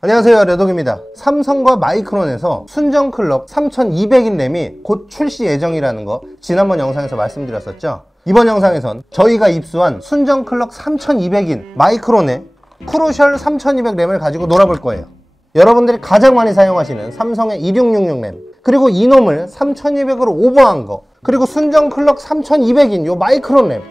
안녕하세요 레독입니다. 삼성과 마이크론에서 순정 클럭 3200인 램이 곧 출시 예정이라는 거 지난번 영상에서 말씀드렸었죠? 이번 영상에선 저희가 입수한 순정 클럭 3200인 마이크론의 Crucial 3200 램을 가지고 놀아볼 거예요. 여러분들이 가장 많이 사용하시는 삼성의 2666 램 그리고 이놈을 3200으로 오버한 거 그리고 순정 클럭 3200인 요 마이크론 램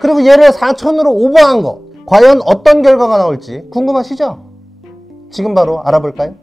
그리고 얘를 4000으로 오버한 거 과연 어떤 결과가 나올지 궁금하시죠? 지금 바로 알아볼까요?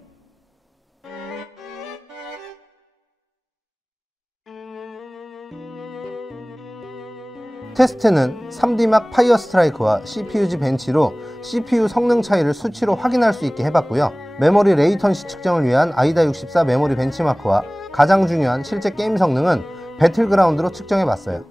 테스트는 3DMark Fire Strike와 CPU-Z 벤치로 CPU 성능 차이를 수치로 확인할 수 있게 해봤고요. 메모리 latency 측정을 위한 AIDA 64 메모리 벤치마크와 가장 중요한 실제 게임 성능은 배틀그라운드로 측정해봤어요.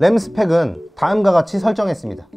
램 스펙은 다음과 같이 설정했습니다.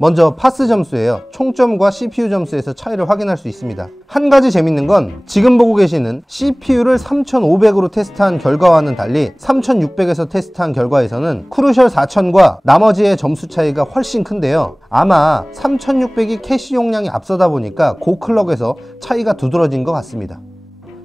먼저 파스 점수예요. 총점과 CPU 점수에서 차이를 확인할 수 있습니다. 한 가지 재밌는 건 지금 보고 계시는 CPU를 3500으로 테스트한 결과와는 달리 3600에서 테스트한 결과에서는 Crucial 4000과 나머지의 점수 차이가 훨씬 큰데요. 아마 3600이 캐시 용량이 앞서다 보니까 고클럭에서 차이가 두드러진 것 같습니다.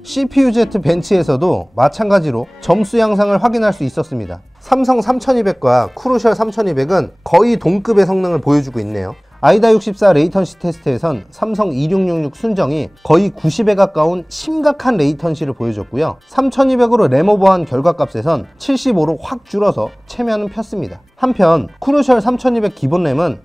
CPU-Z 벤치에서도 마찬가지로 점수 양상을 확인할 수 있었습니다. 삼성 3200과 Crucial 3200은 거의 동급의 성능을 보여주고 있네요. AIDA 64 latency 테스트에선 삼성 2666 순정이 거의 90에 가까운 심각한 latency를 보여줬고요. 3200으로 램오버한 결과값에선 75로 확 줄어서 체면은 폈습니다. 한편 Crucial 3200 기본 램은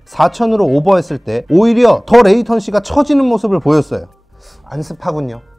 4000으로 오버했을 때 오히려 더 latency가 처지는 모습을 보였어요. 안습하군요.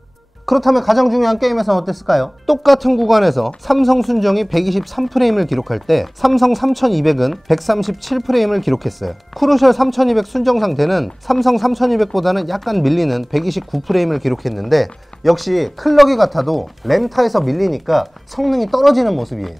그렇다면 가장 중요한 게임에서는 어땠을까요? 똑같은 구간에서 삼성 순정이 123프레임을 기록할 때 삼성 3200은 137프레임을 기록했어요. Crucial 3200 순정 상태는 삼성 3200보다는 약간 밀리는 129프레임을 기록했는데 역시 클럭이 같아도 램타에서 밀리니까 성능이 떨어지는 모습이에요.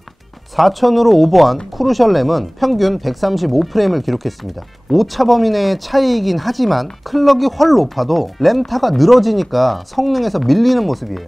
4000으로 오버한 Crucial 램은 평균 135프레임을 기록했습니다. 오차 범위 내의 차이이긴 하지만 클럭이 훨 높아도 램타가 늘어지니까 성능에서 밀리는 모습이에요.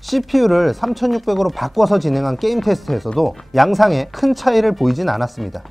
CPU를 3600으로 바꿔서 진행한 게임 테스트에서도 양상에 큰 차이를 보이진 않았습니다.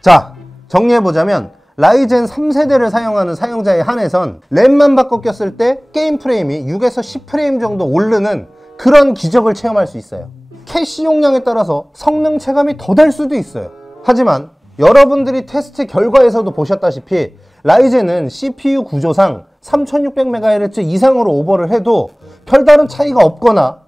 자, 정리해보자면 라이젠 3세대를 사용하는 사용자에 한해선 램만 바꿔 꼈을 때 게임 프레임이 6에서 10프레임 정도 오르는 그런 기적을 체험할 수 있어요. 캐시 용량에 따라서 성능 체감이 더 될 수도 있어요. 하지만 여러분들이 테스트 결과에서도 보셨다시피 라이젠은 CPU 구조상 3600MHz 이상으로 오버를 해도 별다른 차이가 없거나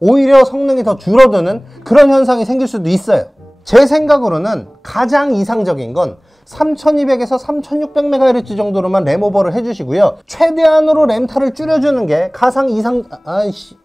오히려 성능이 더 줄어드는 그런 현상이 생길 수도 있어요. 제 생각으로는 가장 이상적인 건 3200에서 3600MHz 정도로만 램 오버를 해주시고요. 최대한으로 램타를 줄여주는 게 가장 이상, 아이씨.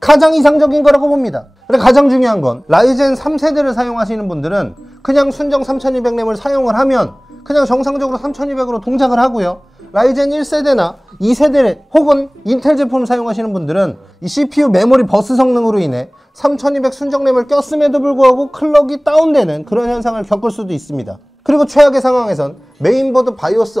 가장 이상적인 거라고 봅니다. 근데 가장 중요한 건 라이젠 3세대를 사용하시는 분들은 그냥 순정 3200램을 사용을 하면 그냥 정상적으로 3200으로 동작을 하고요. 라이젠 1세대나 2세대 혹은 인텔 제품을 사용하시는 분들은 이 CPU 메모리 버스 성능으로 인해 3200 순정램을 꼈음에도 불구하고 clock이 다운되는 그런 현상을 겪을 수도 있습니다. 그리고 최악의 상황에선 메인보드 바이오스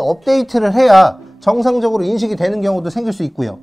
업데이트를 해야 정상적으로 인식이 되는 경우도 생길 수 있고요.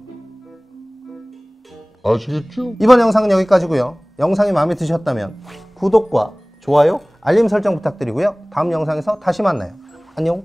아시겠죠? 이번 영상은 여기까지고요. 영상이 마음에 드셨다면 구독과 좋아요, 알림 설정 부탁드리고요. 다음 영상에서 다시 만나요. 안녕.